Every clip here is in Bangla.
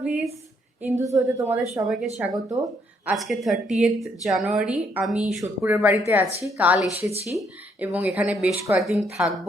প্লিজ ইন্দু সৈতে তোমাদের সবাইকে স্বাগত। আজকে থার্টি জানুয়ারি আমি সোদপুরের বাড়িতে আছি, কাল এসেছি এবং এখানে বেশ কয়েকদিন থাকব।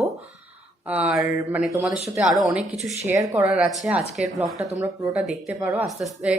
আর মানে তোমাদের সাথে আরও অনেক কিছু শেয়ার করার আছে। আজকের ব্লগটা তোমরা পুরোটা দেখতে পারো। আস্তে আস্তে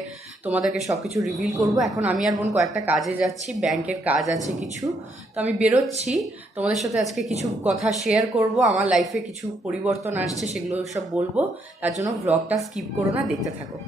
তোমাদেরকে সব কিছু রিভিল করব। এখন আমি আর বোন কয়েকটা কাজে যাচ্ছি। ব্যাংকের কাজ আছে কিছু। তো আমি বেরোচ্ছি। তোমাদের সাথে আজকে কিছু কথা শেয়ার করব। আমার লাইফে কিছু পরিবর্তন আসছে, সেগুলো সব বলব। তার জন্য ব্লগটা স্কিপ করো না, দেখতে থাকো।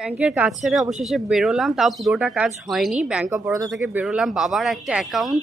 ব্যাংকের কাজ ছেড়ে অবশেষে বেরোলাম। তাও পুরোটা কাজ হয়নি। ব্যাংক অফ বরোদা থেকে বেরোলাম। বাবার একটা অ্যাকাউন্ট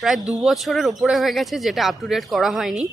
প্রায় দু বছরের ওপরে হয়ে গেছে, যেটা আপ টু ডেট করা হয়নি।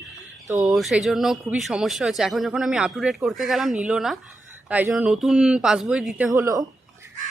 তো সেই জন্য খুবই সমস্যা হয়েছে। এখন যখন আমি আপ টু ডেট করতে গেলাম, নিল না। তাই জন্য নতুন পাসবই দিতে হলো।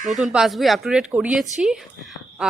নতুন পাসবই আপ টু ডেট করিয়েছি।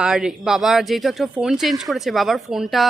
আর বাবার যেহেতু একটা ফোন চেঞ্জ করেছে, বাবার ফোনটা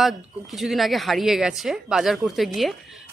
কিছুদিন আগে হারিয়ে গেছে বাজার করতে গিয়ে।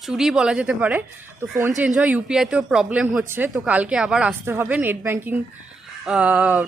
চুরি বলা যেতে পারে। তো ফোন চেঞ্জ হয় ইউপিআইতেও প্রবলেম হচ্ছে। তো কালকে আবার আসতে হবে নেট ব্যাঙ্কিং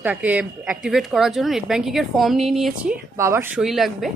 টাকে অ্যাক্টিভেট করার জন্য। নেট ব্যাঙ্কিংয়ের ফর্ম নিয়ে নিয়েছি। বাবার সই লাগবে।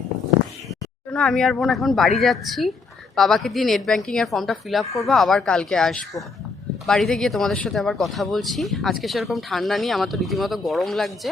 জন্য আমি আর বোন এখন বাড়ি যাচ্ছি। বাবাকে দিয়ে নেট ব্যাঙ্কিংয়ের ফর্মটা ফিল আপ করব, আবার কালকে আসব। বাড়িতে গিয়ে তোমাদের সাথে আবার কথা বলছি। আজকে সেরকম ঠান্ডা নেই, আমার তো রীতিমতো গরম লাগছে।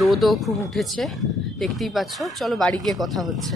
রোদও খুব উঠেছে, দেখতেই পাচ্ছ। চলো বাড়ি গিয়ে কথা হচ্ছে।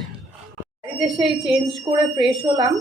বাড়িতে সেই চেঞ্জ করে ফ্রেশ হলাম।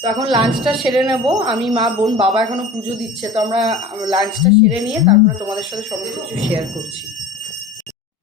তো এখন লাঞ্চটা সেরে নেব। আমি, মা, বোন, বাবা এখনও পুজো দিচ্ছে। তো আমরা লাঞ্চটা সেরে নিয়ে তারপরে তোমাদের সাথে সমস্ত কিছু শেয়ার করছি।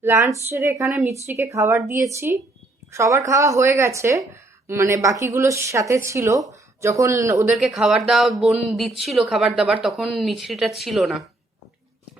লাঞ্চ সেরে এখানে মিস্ত্রিকে খাবার দিয়েছি। সবার খাওয়া হয়ে গেছে। মানে বাকিগুলোর সাথে ছিল যখন ওদেরকে খাবার দাওয়া বোন দিচ্ছিল খাবার দাবার তখন মিছরিটা ছিল না।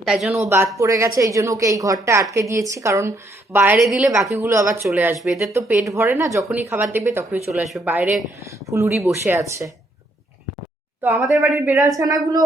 তাই জন্য ও বাদ পড়ে গেছে এই জন্য ওকে এই ঘরটা আটকে দিয়েছি কারণ বাইরে দিলে বাকিগুলো আবার চলে আসবে। এদের তো পেট ভরে না যখনই খাবার দেখবে তখনই চলে আসবে বাইরে ফুলুরি বসে আছে। তো আমাদের বাড়ির বেড়াল ছানাগুলো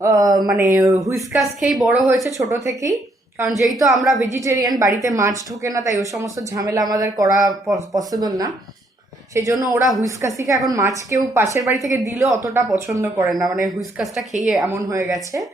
আহ, মানে হুইসকাস খেয়েই বড় হয়েছে ছোট থেকেই কারণ যেহেতু আমরা ভেজিটেরিয়ান বাড়িতে মাছ ঢোকে না তাই ওই সমস্ত ঝামেলা আমাদের করা পসিবল না। সেই জন্য ওরা হুইসকাসি খায় এখন মাছ কেউ পাশের বাড়ি থেকে দিলেও অতটা পছন্দ করে না। মানে হুইসকাসটা খেয়ে এমন হয়ে গেছে।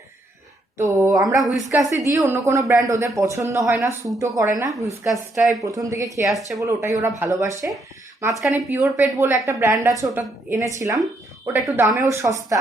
তো আমরা হুইসকাসই দিই, অন্য কোনো ব্র্যান্ড ওদের পছন্দ হয় না স্যুটও করে না। হুইসকাসটাই প্রথম থেকে খেয়ে আসছে বলে ওটাই ওরা ভালোবাসে। মাঝখানে পিওর পেট বলে একটা ব্র্যান্ড আছে, ওটা এনেছিলাম। ওটা একটু দামেও সস্তা।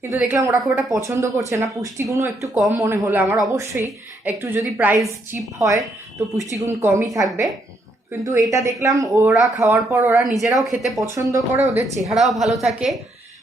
কিন্তু দেখলাম ওরা খুব একটা পছন্দ করছে না। পুষ্টিগুণও একটু কম মনে হলো আমার। অবশ্যই একটু যদি প্রাইস চিপ হয়, তো পুষ্টিগুণ কমই থাকবে। কিন্তু এটা দেখলাম ওরা খাওয়ার পর ওরা নিজেরাও খেতে পছন্দ করে, ওদের চেহারাও ভালো থাকে,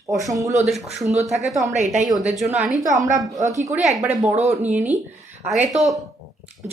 পশমগুলো ওদের সুন্দর থাকে, তো আমরা এটাই ওদের জন্য আনি। তো আমরা কি করি, একবারে বড় নিয়ে নিই। আগে তো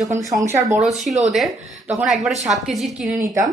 যখন সংসার বড় ছিল ওদের, তখন একবারে সাত কেজির কিনে নিতাম।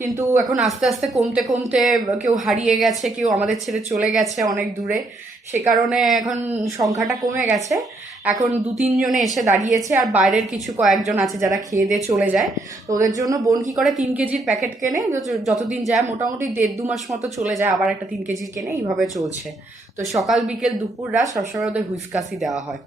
কিন্তু এখন আস্তে আস্তে কমতে কমতে কেউ হারিয়ে গেছে, কেউ আমাদের ছেড়ে চলে গেছে অনেক দূরে। সে কারণে এখন সংখ্যাটা কমে গেছে। এখন দু তিনজনে এসে দাঁড়িয়েছে আর বাইরের কিছু কয়েকজন আছে যারা খেয়ে দিয়ে চলে যায়। তো ওদের জন্য বোন কি করে তিন কেজির প্যাকেট কেনে যতদিন যায় মোটামুটি দেড় দু মাস মতো চলে যায়, আবার একটা তিন কেজির কেনে, এইভাবে চলছে। তো সকাল, বিকেল, দুপুর, রাত সবসময় ওদের হুইসকাসি দেওয়া হয়।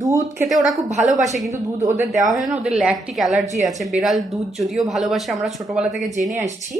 দুধ খেতে ওরা খুব ভালোবাসে, কিন্তু দুধ ওদের দেওয়া হয় না, ওদের ল্যাকটিক অ্যালার্জি আছে। বেড়াল দুধ যদিও ভালোবাসে, আমরা ছোটবেলা থেকে জেনে আসছি,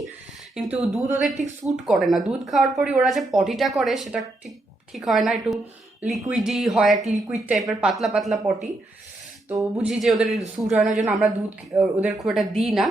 কিন্তু দুধ ওদের ঠিক স্যুট করে না। দুধ খাওয়ার পরই ওরা যে পটিটা করে, সেটা ঠিক ঠিক হয় না, একটু লিকুইডই হয় একটা লিকুইড টাইপের পাতলা পাতলা পটি তো বুঝি যে ওদের স্যুট হয় না জন্য আমরা দুধ ওদের খুব একটা দিই না।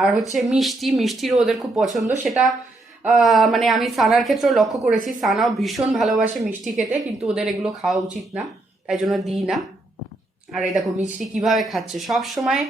আর হচ্ছে মিষ্টি, মিষ্টিরও ওদের খুব পছন্দ। সেটা মানে আমি সানার ক্ষেত্রেও লক্ষ্য করেছি। সানাও ভীষণ ভালোবাসে মিষ্টি খেতে, কিন্তু ওদের এগুলো খাওয়া উচিত না। তাই জন্য দিই না। আর এই দেখো মিষ্টি কীভাবে খাচ্ছে। সব সময়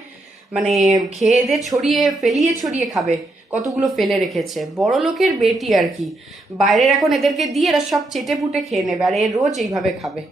মানে খেয়ে দিয়ে ছড়িয়ে, ফেলিয়ে ছড়িয়ে খাবে। কতগুলো ফেলে রেখেছে। বড় লোকের বেটি আর কি। বাইরের এখন এদেরকে দিয়ে এরা সব চেটে পুটে খেয়ে নেবে আর এ রোজ এইভাবে খাবে।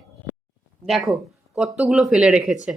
দেখো, কতগুলো ফেলে রেখেছে।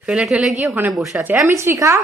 ফেলে ঠেলে গিয়ে ওখানে বসে আছে। আমি খা।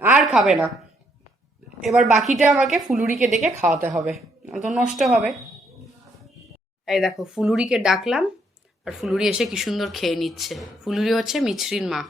আর খাবে না। এবার বাকিটা আমাকে ফুলুরিকে ডেকে খাওয়াতে হবে। তো নষ্ট হবে। এই দেখো, ফুলুরিকে ডাকলাম আর ফুলুরি এসে কি সুন্দর খেয়ে নিচ্ছে। ফুলুরি হচ্ছে মিছরির মা।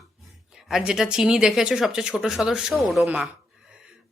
আর যেটা চিনি দেখেছ, সবচেয়ে ছোট সদস্য ওরও মা।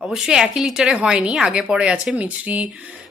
অবশ্যই একই লিটারে হয়নি, আগে পরে আছে মিছরি,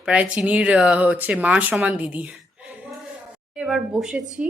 প্রায় চিনির হচ্ছে মা সমান দিদি। এবার বসেছি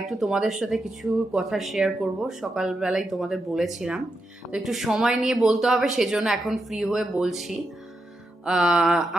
একটু তোমাদের সাথে কিছু কথা শেয়ার করব। সকালবেলায় তোমাদের বলেছিলাম, তো একটু সময় নিয়ে বলতে হবে, সেজন্য এখন ফ্রি হয়ে বলছি।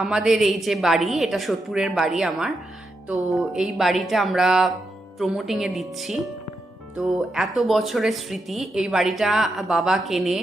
আমাদের এই যে বাড়ি, এটা সোদপুরের বাড়ি আমার, তো এই বাড়িটা আমরা প্রমোটিংয়ে দিচ্ছি। তো এত বছরের স্মৃতি, এই বাড়িটা বাবা কেনে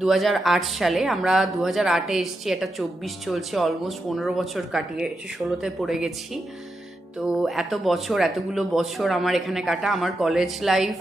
দু হাজার আট সালে আমরা দু হাজার আটে এসেছি, এটা চব্বিশ চলছে অলমোস্ট পনেরো বছর কাটিয়ে ষোলোতে পড়ে গেছি। তো এত বছর, এতগুলো বছর আমার এখানে কাটা। আমার কলেজ লাইফ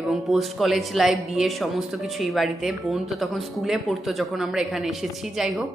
এবং পোস্ট কলেজ লাইফ বিয়ে সমস্ত কিছু এই বাড়িতে। বোন তো তখন স্কুলে পড়তো যখন আমরা এখানে এসেছি, যাই হোক।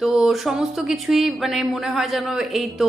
তো সমস্ত কিছুই মানে মনে হয় যেন এই তো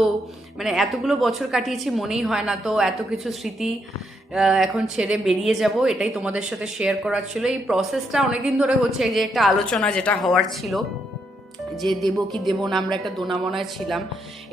মানে এতগুলো বছর কাটিয়েছি মনেই হয় না তো, এত কিছু স্মৃতি এখন ছেড়ে বেরিয়ে যাব, এটাই তোমাদের সাথে শেয়ার করার ছিল। এই প্রসেসটা অনেকদিন ধরে হচ্ছে যে একটা আলোচনা যেটা হওয়ার ছিল। যে দেব কি দেব না, আমরা একটা দোনামনায় ছিলাম।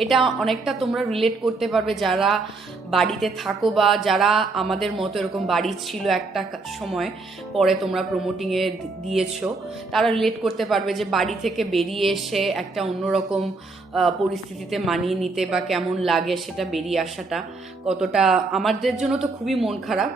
এটা অনেকটা তোমরা রিলেট করতে পারবে যারা বাড়িতে থাকো বা যারা আমাদের মতো এরকম বাড়ি ছিল একটা সময়, পরে তোমরা প্রমোটিংয়ে দিয়েছ, তারা রিলেট করতে পারবে যে বাড়ি থেকে বেরিয়ে এসে একটা অন্যরকম পরিস্থিতিতে মানিয়ে নিতে বা কেমন লাগে সেটা বেরিয়ে আসাটা কতটা, আমাদের জন্য তো খুবই মন খারাপ।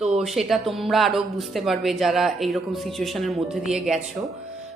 তো সেটা তোমরা আরও বুঝতে পারবে যারা এইরকম সিচুয়েশনের মধ্যে দিয়ে গেছো।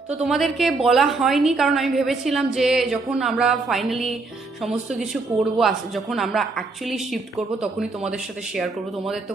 তো তোমাদেরকে বলা হয়নি, কারণ আমি ভেবেছিলাম যে যখন আমরা ফাইনালি সমস্ত কিছু করব যখন আমরা অ্যাকচুয়ালি শিফট করব, তখনই তোমাদের সাথে শেয়ার করব। তোমাদের তো,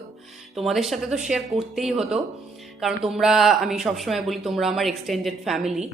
তোমাদের সাথে তো শেয়ার করতেই হতো, কারণ তোমরা, আমি সবসময় বলি তোমরা আমার এক্সটেন্ডেড ফ্যামিলি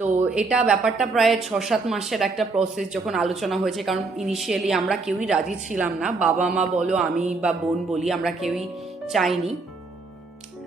তো এটা ব্যাপারটা প্রায় ছ সাত মাসের একটা প্রসেস যখন আলোচনা হয়েছে, কারণ ইনিশিয়ালি আমরা কেউই রাজি ছিলাম না। বাবা মা বলো, আমি বা বোন বলি, আমরা কেউই চাইনি।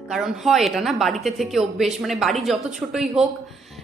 কারণ হয় এটা না বাড়িতে থেকে অভ্যেস মানে বাড়ি যত ছোটই হোক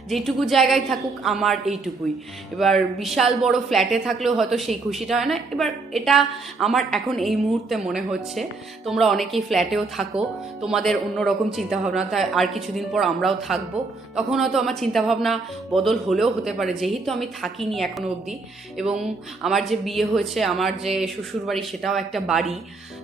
যেটুকু জায়গায় থাকুক, আমার এইটুকুই। এবার বিশাল বড় ফ্ল্যাটে থাকলেও হয়তো সেই খুশিটা হয় না। এবার এটা আমার এখন এই মুহূর্তে মনে হচ্ছে। তোমরা অনেকেই ফ্ল্যাটেও থাকো, তোমাদের অন্যরকম চিন্তাভাবনা, তাই আর কিছুদিন পর আমরাও থাকব। তখন হয়তো আমার চিন্তাভাবনা বদল হলেও হতে পারে, যেহেতু আমি থাকিনি এখনও অবধি। এবং আমার যে বিয়ে হয়েছে, আমার যে শ্বশুরবাড়ি, সেটাও একটা বাড়ি।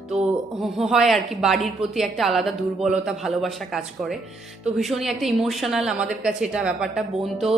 তো হয় আর কি, বাড়ির প্রতি একটা আলাদা দুর্বলতা, ভালোবাসা কাজ করে। তো ভীষণই একটা ইমোশনাল আমাদের কাছে এটা ব্যাপারটা বোন তো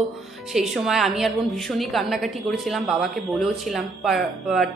সেই সময় আমি আর বোন ভীষণই কান্নাকাটি করেছিলাম, বাবাকে বলেও ছিলাম বাট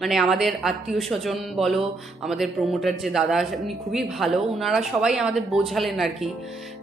মানে আমাদের আত্মীয় স্বজন বলো, আমাদের প্রমোটার যে দাদা উনি খুবই ভালো ওনারা সবাই আমাদের বোঝালেন আর কি,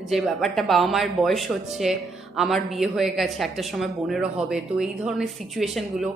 যে ব্যাপারটা বাবা মায়ের বয়স হচ্ছে, আমার বিয়ে হয়ে গেছে, একটা সময় বোনেরও হবে, তো এই ধরনের সিচুয়েশনগুলো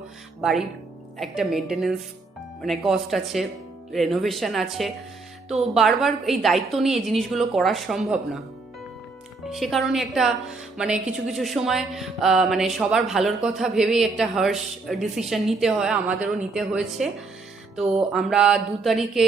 বাড়ির একটা মেনটেনেন্স মানে কস্ট আছে রেনোভেশন আছে, তো বারবার এই দায়িত্ব নিয়ে এই জিনিসগুলো করা সম্ভব না। সে কারণে একটা মানে কিছু কিছু সময় মানে সবার ভালোর কথা ভেবেই একটা হার্শ ডিসিশন নিতে হয়, আমাদেরও নিতে হয়েছে। তো আমরা দু তারিখে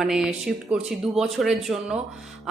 মানে শিফট করছি দু বছরের জন্য।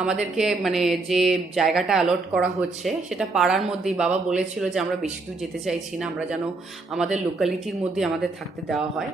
আমাদেরকে মানে যে জায়গাটা অ্যালট করা হচ্ছে, সেটা পাড়ার মধ্যেই বাবা বলেছিল যে আমরা বেশি দূর যেতে চাইছি না, আমরা যেন আমাদের লোকালিটির মধ্যে আমাদের থাকতে দেওয়া হয়।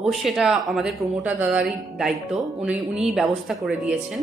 অবশ্যই এটা আমাদের প্রমোটার দাদারই দায়িত্ব, উনি, উনিই ব্যবস্থা করে দিয়েছেন।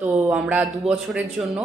তো আমরা দু বছরের জন্য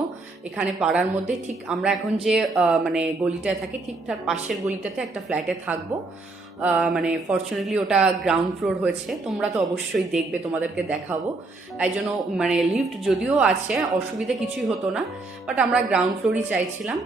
এখানে পাড়ার মধ্যে, ঠিক আমরা এখন যে মানে গলিটায় থাকি, ঠিক তার পাশের গলিটাতে একটা ফ্ল্যাটে থাকব। মানে ফর্চুনেটলি ওটা গ্রাউন্ড ফ্লোর হয়েছে। তোমরা তো অবশ্যই দেখবে, তোমাদেরকে দেখাবো। তাই জন্য মানে লিফট যদিও আছে, অসুবিধা কিছুই হতো না বাট আমরা গ্রাউন্ড ফ্লোরই চাইছিলাম।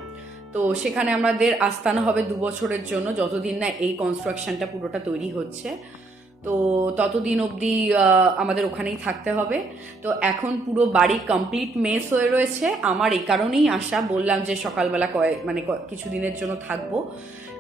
তো সেখানে আমাদের আস্তানা হবে দু বছরের জন্য, যতদিন না এই কনস্ট্রাকশনটা পুরোটা তৈরি হচ্ছে। তো ততদিন অবধি আমাদের ওখানেই থাকতে হবে। তো এখন পুরো বাড়ি কমপ্লিট মেস হয়ে রয়েছে। আমার এই কারণেই আসা বললাম যে সকালবেলা কয়েক মানে কিছুদিনের জন্য থাকব।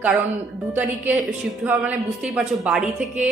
কারণ দু তারিখে শিফট হওয়া মানে বুঝতেই পারছ, বাড়ি থেকে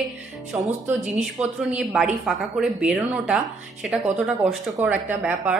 সমস্ত জিনিসপত্র নিয়ে বাড়ি ফাঁকা করে বেরোনোটা সেটা কতটা কষ্টকর একটা ব্যাপার।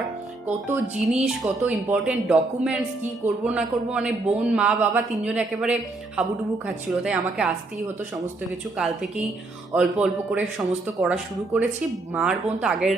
কত জিনিস, কত ইম্পর্টেন্ট ডকুমেন্টস কি করব না করব মানে বোন, মা, বাবা তিনজনে একেবারে হাবুডুবু খাচ্ছিল। তাই আমাকে আসতেই হতো সমস্ত কিছু। কাল থেকেই অল্প অল্প করে সমস্ত করা শুরু করেছি। মার বোন তো আগের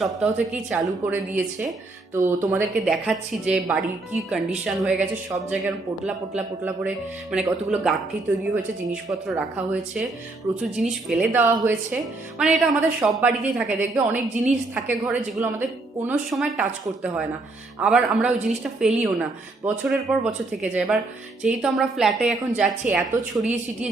সপ্তাহ থেকেই চালু করে দিয়েছে। তো তোমাদেরকে দেখাচ্ছি যে বাড়ির কি কন্ডিশন হয়ে গেছে। সব জায়গায় পোটলা পোটলা পোটলা করে মানে কতগুলো গাঠি তৈরি হয়েছে, জিনিসপত্র রাখা হয়েছে, প্রচুর জিনিস ফেলে দেওয়া হয়েছে। মানে এটা আমাদের সব বাড়িতেই থাকে, দেখবে অনেক জিনিস থাকে ঘরে যেগুলো আমাদের কোনো সময় টাচ করতে হয় না। আবার আমরা ওই জিনিসটা ফেলিও না, বছরের পর বছর থেকে যায়। এবার যেহেতু আমরা ফ্ল্যাটে এখন যাচ্ছি, এত ছড়িয়ে ছিটিয়ে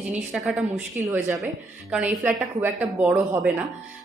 জিনিস রাখাটা মুশকিল হয়ে যাবে, কারণ এই ফ্ল্যাটটা খুব একটা বড় হবে না।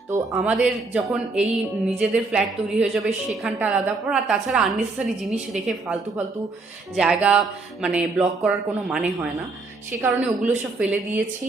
তো আমাদের যখন এই নিজেদের ফ্ল্যাট তৈরি হয়ে যাবে, সেখানটা আলাদা পর আর তাছাড়া আননেসেসারি জিনিস রেখে ফালতু ফালতু জায়গা মানে ব্লক করার কোনো মানে হয় না। সে কারণে ওগুলো সব ফেলে দিয়েছি।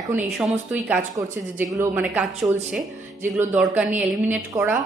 এখন এই সমস্তই কাজ করছে যে যেগুলো মানে কাজ চলছে, যেগুলো দরকার নিয়ে এলিমিনেট করা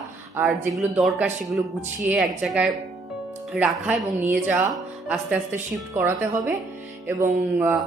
আর যেগুলো দরকার সেগুলো গুছিয়ে এক জায়গায় রাখা এবং নিয়ে যাওয়া, আস্তে আস্তে শিফট করাতে হবে এবং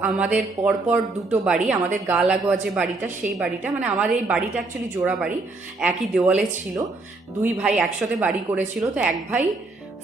আমাদের পরপর দুটো বাড়ি, আমাদের গা লাগোয়া যে বাড়িটা সেই বাড়িটা মানে আমার এই বাড়িটা অ্যাকচুয়ালি জোড়া বাড়ি, একই দেওয়ালে ছিল। দুই ভাই একসাথে বাড়ি করেছিল, তো এক ভাই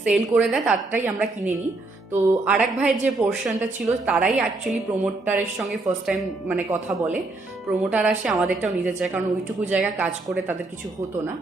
সেল করে দেয়, তারটাই আমরা কিনে নিই। তো আর এক ভাইয়ের যে পোর্শনটা ছিল, তারাই অ্যাকচুয়ালি প্রমোটারের সঙ্গে ফার্স্ট টাইম মানে কথা বলে। প্রমোটার আসে, আমাদেরটাও নিতে চায় কারণ ওইটুকু জায়গা কাজ করে তাদের কিছু হতো না।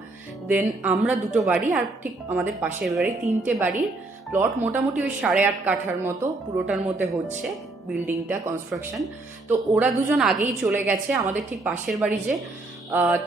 দেন আমরা দুটো বাড়ি, আর ঠিক আমাদের পাশের বাড়ি, তিনটে বাড়ির প্লট মোটামুটি ওই সাড়ে আট কাঠার মতো পুরোটার মধ্যে হচ্ছে বিল্ডিংটা কনস্ট্রাকশন তো ওরা দুজন আগেই চলে গেছে। আমাদের ঠিক পাশের বাড়ি যে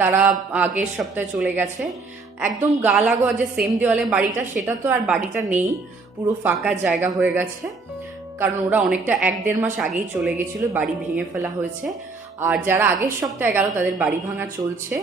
তারা আগের সপ্তাহে চলে গেছে। একদম গা লাগোয়া যে সেম দেওয়ালে বাড়িটা, সেটা তো আর বাড়িটা নেই। পুরো ফাঁকা জায়গা হয়ে গেছে। কারণ ওরা অনেকটা এক দেড় মাস আগেই চলে গেছিল, বাড়ি ভেঙে ফেলা হয়েছে। আর যারা আগের সপ্তাহে গেল, তাদের বাড়ি ভাঙা চলছে।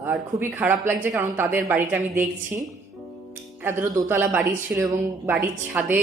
আর খুবই খারাপ লাগছে, কারণ তাদের বাড়িটা আমি দেখছি। তাদেরও দোতলা বাড়ি ছিল এবং বাড়ির ছাদে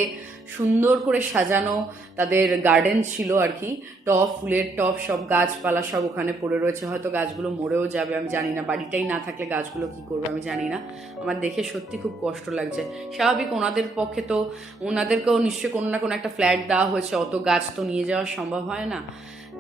সুন্দর করে সাজানো তাদের গার্ডেন ছিল আর কি। টব, ফুলের টব, সব গাছপালা সব ওখানে পড়ে রয়েছে। হয়তো গাছগুলো মরেও যাবে, আমি জানি না। বাড়িটাই না থাকলে গাছগুলো কি করবে, আমি জানি না। আমার দেখে সত্যি খুব কষ্ট লাগছে। স্বাভাবিক ওনাদের পক্ষে তো, ওনাদেরকেও নিশ্চয়ই কোনো না কোনো একটা ফ্ল্যাট দেওয়া হয়েছে। অত গাছ তো নিয়ে যাওয়া সম্ভব হয় না।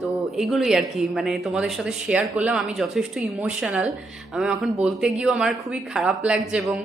তো এগুলোই আর কি মানে তোমাদের সাথে শেয়ার করলাম। আমি যথেষ্ট ইমোশনাল আমি এখন বলতে গিয়েও আমার খুবই খারাপ লাগছে এবং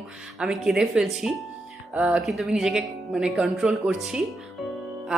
আমি কেঁদে ফেলছি। কিন্তু আমি নিজেকে মানে কন্ট্রোল করছি।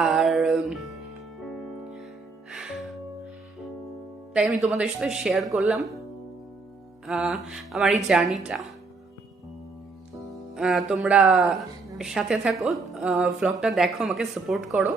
আর তাই আমি তোমাদের সাথে শেয়ার করলাম আমার এই জার্নিটা তোমরা সাথে থাকো ভ্লগটা দেখো, আমাকে সাপোর্ট করো।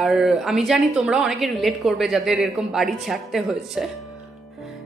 আর আমি জানি তোমরা অনেকে রিলেট করবে যাদের এরকম বাড়ি ছাড়তে হয়েছে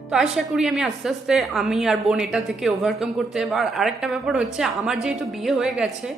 তো আশা করি আমি আস্তে আস্তে আমি আর বোন এটা থেকে ওভারকাম করতে। আর আরেকটা ব্যাপার হচ্ছে, আমার যেহেতু বিয়ে হয়ে গেছে,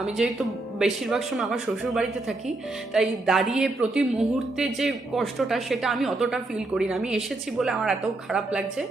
আমি যেহেতু বেশিরভাগ সময় আমার শ্বশুর বাড়িতে থাকি, তাই দাঁড়িয়ে প্রতি মুহূর্তে যে কষ্টটা সেটা আমি অতটা ফিল করি না আমি এসেছি বলে আমার এত খারাপ লাগছে,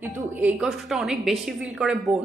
কিন্তু এই কষ্টটা অনেক বেশি ফিল করে বোন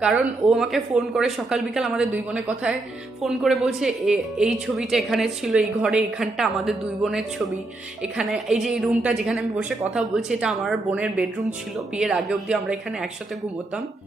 কারণ ও আমাকে ফোন করে সকাল বিকাল আমাদের দুই বোনের কথায় ফোন করে বলছে, "এ- এই ছবিটা এখানে ছিল, এই ঘরে এখানটা আমাদের দুই বোনের ছবি। এখানে এই যে এই রুমটা যেখানে আমি বসে কথা বলছি, এটা আমার বোনের বেডরুম ছিল। বিয়ের আগে অবধি আমরা এখানে একসাথে ঘুমোতাম।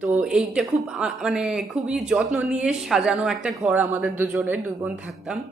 তো এইটা খুব মানে খুবই যত্ন নিয়ে সাজানো একটা ঘর আমাদের দুজনের, দুই বোন থাকতাম।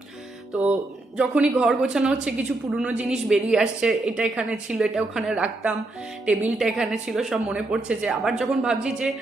তো যখনই ঘর গোছানো হচ্ছে, কিছু পুরনো জিনিস বেরিয়ে আসছে। এটা এখানে ছিল, এটা ওখানে রাখতাম। টেবিলটা এখানে ছিল, সব মনে পড়ছে যে, আবার যখন ভাবছি যে,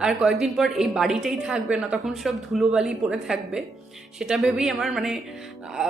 আর কয়েকদিন পর এই বাড়িটাই থাকবে না, তখন সব ধুলোবালি পড়ে থাকবে। সেটা ভেবেই আমার মানে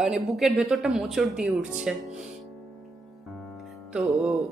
মানে বুকের ভেতরটা মোচড় দিয়ে উঠছে। তো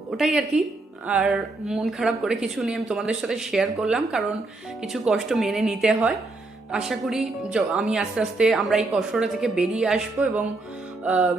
ওটাই আর কি। আর মন খারাপ করে কিছু নিয়ে আমি তোমাদের সাথে শেয়ার করলাম, কারণ কিছু কষ্ট মেনে নিতে হয়। আশা করি আমি আস্তে আস্তে আমরা এই কষ্টটা থেকে বেরিয়ে আসব এবং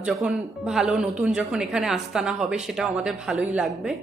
যখন ভালো নতুন যখন এখানে আস্তানা হবে, সেটাও আমাদের ভালোই লাগবে।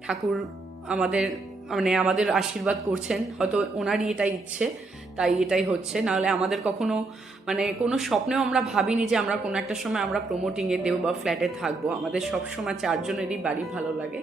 ঠাকুর আমাদের মানে আমাদের আশীর্বাদ করছেন। হয়তো ওনারই এটাই ইচ্ছে, তাই এটাই হচ্ছে। নাহলে আমাদের কখনো মানে কোনো স্বপ্নেও আমরা ভাবিনি যে আমরা কোনো একটা সময় আমরা প্রমোটিংয়ে দেবো বা ফ্ল্যাটে থাকব। আমাদের সব সময় চারজনেরই বাড়ি ভালো লাগে।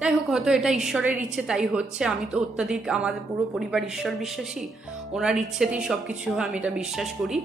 যাই হোক, হয়তো এটা ঈশ্বরের ইচ্ছে, তাই হচ্ছে। আমি তো অত্যাধিক, আমাদের পুরো পরিবার ঈশ্বর বিশ্বাসী। ওনার ইচ্ছেতেই সব কিছু হয়, আমি এটা বিশ্বাস করি।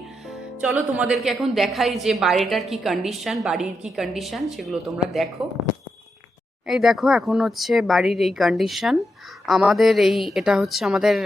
চলো তোমাদেরকে এখন দেখাই যে বাইরেটার কি কন্ডিশন বাড়ির কি কন্ডিশন সেগুলো তোমরা দেখো। এই দেখো, এখন হচ্ছে বাড়ির এই কন্ডিশন আমাদের এই, এটা হচ্ছে আমাদের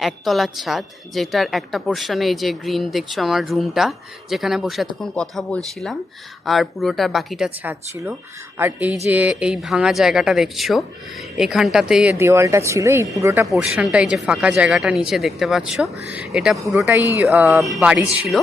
একতলার ছাদ, যেটার একটা পোর্শনে এই যে গ্রিন দেখছ আমার রুমটা যেখানে বসে এতক্ষণ কথা বলছিলাম, আর পুরোটা বাকিটা ছাদ ছিল। আর এই যে এই ভাঙা জায়গাটা দেখছ, এখানটাতে দেওয়ালটা ছিল, এই পুরোটা পোর্শনটা এই যে ফাঁকা জায়গাটা নিচে দেখতে পাচ্ছ, এটা পুরোটাই বাড়ি ছিল।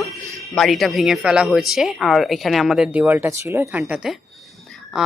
বাড়িটা ভেঙে ফেলা হয়েছে, আর এখানে আমাদের দেওয়ালটা ছিল এখানটাতে।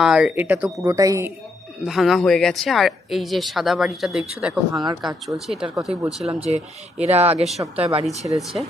আর এটা তো পুরোটাই ভাঙা হয়ে গেছে। আর এই যে সাদা বাড়িটা দেখছ, দেখো ভাঙার কাজ চলছে। এটার কথাই বলছিলাম যে, এরা আগের সপ্তাহে বাড়ি ছেড়েছে।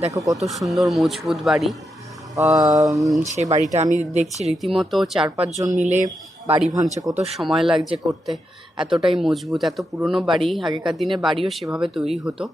দেখো কত সুন্দর মজবুত বাড়ি। সেই বাড়িটা আমি দেখছি রীতিমতো চার পাঁচজন মিলে বাড়ি ভাঙছে। কত সময় লাগছে করতে। এতটাই মজবুত। এত পুরনো বাড়ি। আগেকার দিনে বাড়িও সেভাবে তৈরি হতো।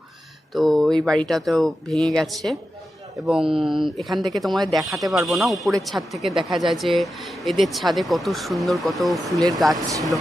তো এই বাড়িটা তো ভেঙে গেছে। এবং এখান থেকে তোমায় দেখাতে পারব না। উপরের ছাদ থেকে দেখা যায় যে এদের ছাদে কত সুন্দর, কত ফুলের গাছ ছিল।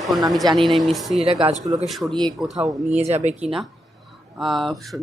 এখন আমি জানি না মিস্ত্রিরা গাছগুলোকে সরিয়ে কোথাও নিয়ে যাবে কি না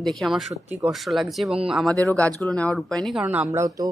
দেখে আমার সত্যি কষ্ট লাগছে এবং আমাদেরও গাছগুলো নেওয়ার উপায় নেই, কারণ আমরাও তো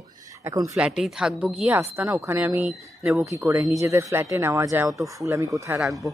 এখন ফ্ল্যাটেই থাকব গিয়ে। আসতা না, ওখানে আমি নেব কি করে? নিজেদের ফ্ল্যাটে নেওয়া যায়, অত ফুল আমি কোথায় রাখব?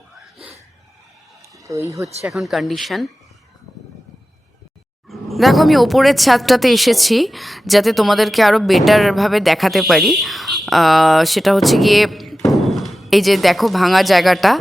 তো এই হচ্ছে এখন কন্ডিশন দেখো, আমি ওপরের ছাদটাতে এসেছি যাতে তোমাদেরকে আরও বেটারভাবে দেখাতে পারি। সেটা হচ্ছে গিয়ে এই যে দেখো, ভাঙা জায়গাটা।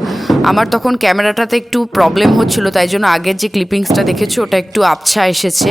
আমার তখন ক্যামেরাটাতে একটু প্রবলেম হচ্ছিল, তাই জন্য আগের যে ক্লিপিংসটা দেখেছ, ওটা একটু আবছা এসেছে।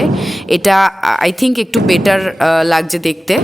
এটা আই থিঙ্ক একটু বেটার লাগছে দেখতে।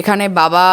এখানে বাবা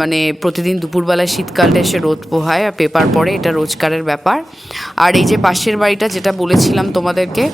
মানে প্রতিদিন দুপুরবেলায় শীতকালটা এসে রোদ পোহায়, আর পেপার পড়ে, এটা রোজকারের ব্যাপার। আর এই যে পাশের বাড়িটা, যেটা বলেছিলাম তোমাদেরকে,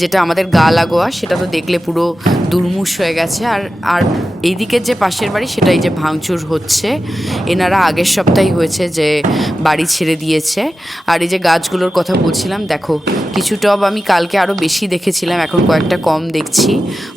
যেটা আমাদের গা লাগোয়া, সেটা তো দেখলে পুরো দুর্মুষ হয়ে গেছে। আর আর এইদিকের যে পাশের বাড়ি, সেটা এই যে ভাঙচুর হচ্ছে। এনারা আগের সপ্তাহে হয়েছে যে বাড়ি ছেড়ে দিয়েছে। আর এই যে গাছগুলোর কথা বলছিলাম, দেখো, কিছু টব আমি কালকে আরও বেশি দেখেছিলাম, এখন কয়েকটা কম দেখছি।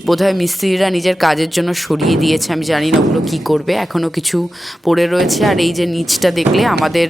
বোধহয় মিস্ত্রিরা নিজের কাজের জন্য সরিয়ে দিয়েছে, আমি জানি না ওগুলো কী করবে। এখনও কিছু পড়ে রয়েছে। আর এই যে নিচটা দেখলে আমাদের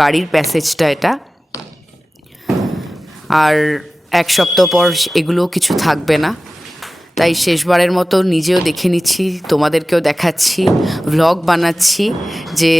বাড়ির প্যাসেজটা এটা। আর এক সপ্তাহ পর এগুলো কিছু থাকবে না। তাই শেষবারের মতো নিজেও দেখে নিচ্ছি, তোমাদেরকেও দেখাচ্ছি ভ্লগ বানাচ্ছি যে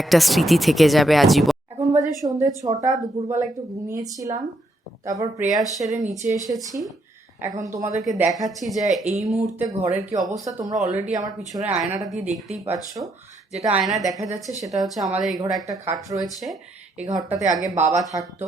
একটা স্মৃতি থেকে যাবে আজীবন। এখন বাজে সন্ধ্যে ছটা, দুপুরবেলা একটু ঘুমিয়েছিলাম, তারপর প্রেয়ার সেরে নিচে এসেছি। এখন তোমাদেরকে দেখাচ্ছি যে এই মুহূর্তে ঘরের কি অবস্থা। তোমরা অলরেডি আমার পিছনে আয়নাটা দিয়ে দেখতেই পাচ্ছ। যেটা আয়নায় দেখা যাচ্ছে সেটা হচ্ছে আমাদের এই ঘরে একটা খাট রয়েছে। এই ঘরটাতে আগে বাবা থাকতো,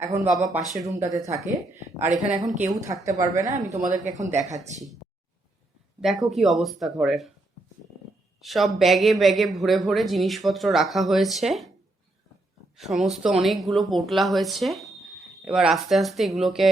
এখন বাবা পাশের রুমটাতে থাকে। আর এখানে এখন কেউ থাকতে পারবে না, আমি তোমাদেরকে এখন দেখাচ্ছি। দেখো কি অবস্থা ঘরের। সব ব্যাগে ব্যাগে ভরে ভরে জিনিসপত্র রাখা হয়েছে। সমস্ত অনেকগুলো পোটলা হয়েছে। এবার আস্তে আস্তে এগুলোকে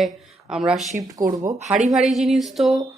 আমরা শিফট করব। ভারী ভারী জিনিস তো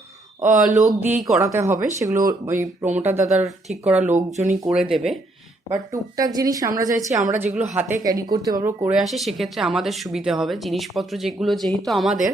লোক দিয়েই করাতে হবে। সেগুলো ওই প্রমোটার দাদার ঠিক করা লোকজনই করে দেবে। বাট টুকটাক জিনিস আমরা চাইছি, আমরা যেগুলো হাতে ক্যারি করতে পারব, করে আসি, সেক্ষেত্রে আমাদের সুবিধে হবে। জিনিসপত্র যেগুলো যেহেতু আমাদের,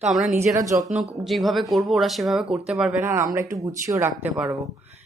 তো আমরা নিজেরা যত্ন যেভাবে করব, ওরা সেভাবে করতে পারবে না। আর আমরা একটু গুছিয়েও রাখতে পারব।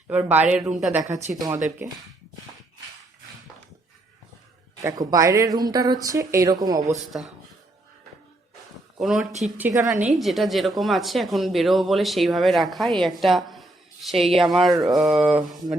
এবার বাইরের রুমটা দেখাচ্ছি তোমাদেরকে। দেখো, বাইরের রুমটার হচ্ছে এইরকম অবস্থা। কোনো ঠিক ঠিকানা নেই, যেটা যেরকম আছে এখন বেরোবো বলে সেইভাবে রাখা। এই একটা সেই আমার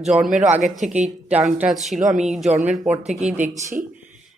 জন্মেরও আগের থেকেই টাংটা ছিল, আমি জন্মের পর থেকেই দেখছি।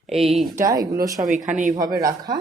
এইটা, এগুলো সব এখানে এইভাবে রাখা।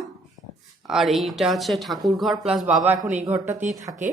আর এইটা আছে ঠাকুর ঘর, প্লাস বাবা এখন এই ঘরটাতেই থাকে।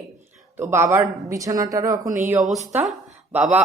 তো বাবার বিছানাটারও এখন এই অবস্থা। বাবা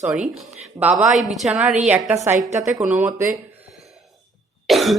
সরি বাবা এই বিছানার এই একটা সাইডটাতে কোনো মতে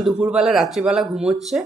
দুপুরবেলা, রাত্রিবেলা ঘুমোচ্ছে।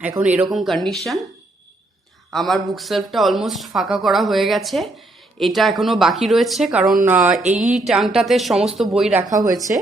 এখন এরকম কন্ডিশন আমার বুক সেলফটা অলমোস্ট ফাঁকা করা হয়ে গেছে। এটা এখনও বাকি রয়েছে, কারণ এই টাংটাতে সমস্ত বই রাখা হয়েছে,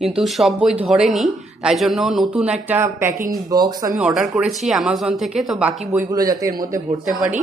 কিন্তু সব বই ধরেনি। তাই জন্য নতুন একটা প্যাকিং বক্স আমি অর্ডার করেছি অ্যামাজন থেকে, তো বাকি বইগুলো যাতে এর মধ্যে ভরতে পারি।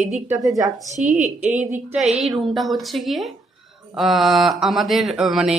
এই দিকটাতে যাচ্ছি। এই দিকটা, এই রুমটা হচ্ছে গিয়ে আমাদের মানে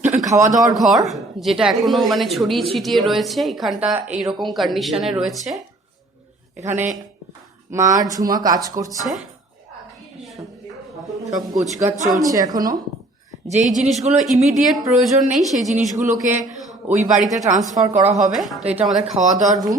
খাওয়া দাওয়ার ঘর, যেটা এখনও মানে ছড়িয়ে ছিটিয়ে রয়েছে, এখানটা এইরকম কন্ডিশনে রয়েছে। এখানে মা আর ঝুমা কাজ করছে। সব গোছগাছ চলছে এখনও। যেই জিনিসগুলো ইমিডিয়েট প্রয়োজন নেই, সেই জিনিসগুলোকে ওই বাড়িতে ট্রান্সফার করা হবে। তো এটা আমাদের খাওয়া দাওয়ার রুম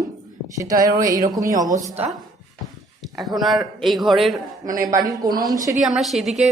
সেটারও এইরকমই অবস্থা। এখন আর এই ঘরের মানে বাড়ির কোনো অংশেরই আমরা সেদিকে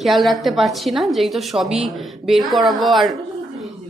খেয়াল রাখতে পারছি না, যেই তো সবই বের করাবো আর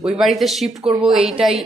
ওই বাড়িতে শিফট করব, এইটাই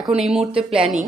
এখন এই মুহূর্তে প্ল্যানিং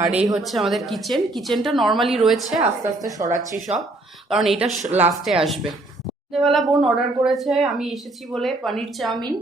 আর এই হচ্ছে আমাদের কিচেন কিচেনটা নর্মালি রয়েছে, আস্তে আস্তে সরাচ্ছি সব, কারণ এইটা লাস্টে আসবে। সন্ধ্যেবেলা বোন অর্ডার করেছে, আমি এসেছি বলে পনির চাউমিন।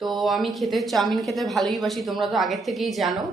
তো আমি খেতে, চাউমিন খেতে ভালোই বাসি, তোমরা তো আগের থেকেই জানো।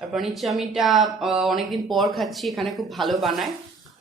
আর পনির চাউমিনটা অনেকদিন পর খাচ্ছি, এখানে খুব ভালো বানায়।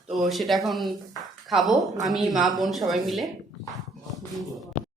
তো সেটা এখন খাব। আমি, মা, বোন সবাই মিলে।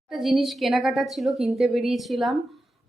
একটা জিনিস কেনাকাটা ছিল, কিনতে বেরিয়েছিলাম।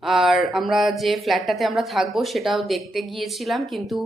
আর আমরা যে ফ্ল্যাটটাতে আমরা থাকব, সেটাও দেখতে গিয়েছিলাম। কিন্তু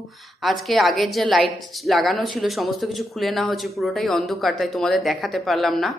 আজকে আগের যে লাইট লাগানো ছিল, সমস্ত কিছু খুলে না হচ্ছে পুরোটাই অন্ধকার, তাই তোমাদের দেখাতে পারলাম না।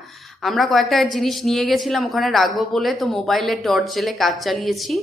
আমরা কয়েকটা জিনিস নিয়ে গেছিলাম, ওখানে রাখব বলে। তো মোবাইলের টর্চ জেলে কাজ চালিয়েছি।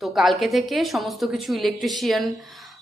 তো কালকে থেকে সমস্ত কিছু ইলেকট্রিশিয়ান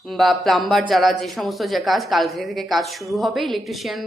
বা প্লাম্বার যারা যে সমস্ত যে কাজ, কাল থেকে কাজ শুরু হবে ইলেকট্রিশিয়ান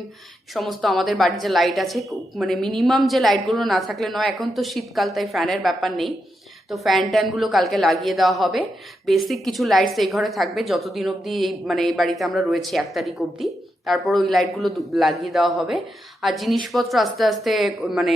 সমস্ত আমাদের বাড়ির যে লাইট আছে মানে মিনিমাম যে লাইটগুলো না থাকলে নয়, এখন তো শীতকাল তাই ফ্যানের ব্যাপার নেই। তো ফ্যান ট্যানগুলো কালকে লাগিয়ে দেওয়া হবে। বেসিক কিছু লাইটস এই ঘরে থাকবে, যতদিন অবধি এই মানে এই বাড়িতে আমরা রয়েছি, এক তারিখ অবধি। তারপর ওই লাইটগুলো লাগিয়ে দেওয়া হবে। আর জিনিসপত্র আস্তে আস্তে মানে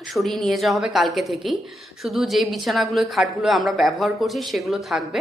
সরিয়ে নিয়ে যাওয়া হবে কালকে থেকেই। শুধু যেই বিছানাগুলো, খাটগুলো আমরা ব্যবহার করছি, সেগুলো থাকবে।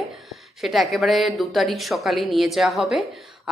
সেটা একেবারে দু তারিখ সকালে নিয়ে যাওয়া হবে।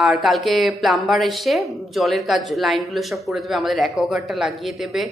আর কালকে প্লাম্বার এসে জলের কাজ লাইনগুলো সব করে দেবে, আমাদের অ্যাকোয়াগার্ডটা লাগিয়ে দেবে।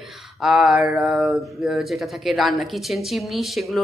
আর যেটা থাকে রান্না কিচেন চিমনি সেগুলো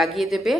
লাগিয়ে দেবে।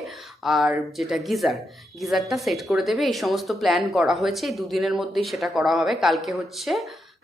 আর যেটা গিজার, গিজারটা সেট করে দেবে। এই সমস্ত প্ল্যান করা হয়েছে। এই দুদিনের মধ্যেই সেটা করা হবে। কালকে হচ্ছে,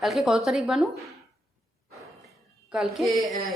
কালকে কত তারিখ, বানু? কালকে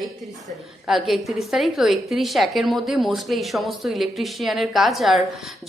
একত্রিশ তারিখ। কালকে একত্রিশ তারিখ তো একত্রিশ একের মধ্যে মোস্টলি এই সমস্ত ইলেকট্রিশিয়ানের কাজ আর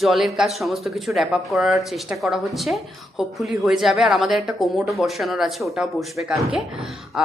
জলের কাজ সমস্ত কিছু র্যাপ আপ করার চেষ্টা করা হচ্ছে। হোপফুলি হয়ে যাবে। আর আমাদের একটা কোমোটও বসানোর আছে ওটাও বসবে কালকে।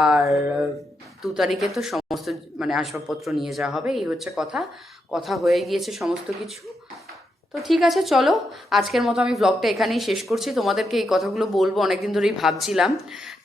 আর দু তারিখে তো সমস্ত মানে আসবাবপত্র নিয়ে যাওয়া হবে এই হচ্ছে কথা। কথা হয়ে গিয়েছে সমস্ত কিছু। তো ঠিক আছে চলো। আজকের মতো আমি ব্লগটা এখানেই শেষ করছি। তোমাদেরকে এই কথাগুলো বলব অনেকদিন ধরেই ভাবছিলাম।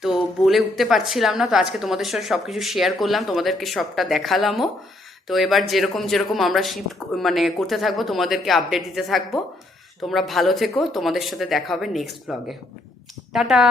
তো বলে উঠতে পারছিলাম না, তো আজকে তোমাদের সাথে সব কিছু শেয়ার করলাম, তোমাদেরকে সবটা দেখালামও। তো এবার যেরকম যেরকম আমরা শিফট মানে করতে থাকব, তোমাদেরকে আপডেট দিতে থাকব। তোমরা ভালো থেকো, তোমাদের সাথে দেখা হবে নেক্সট ব্লগে টাটা!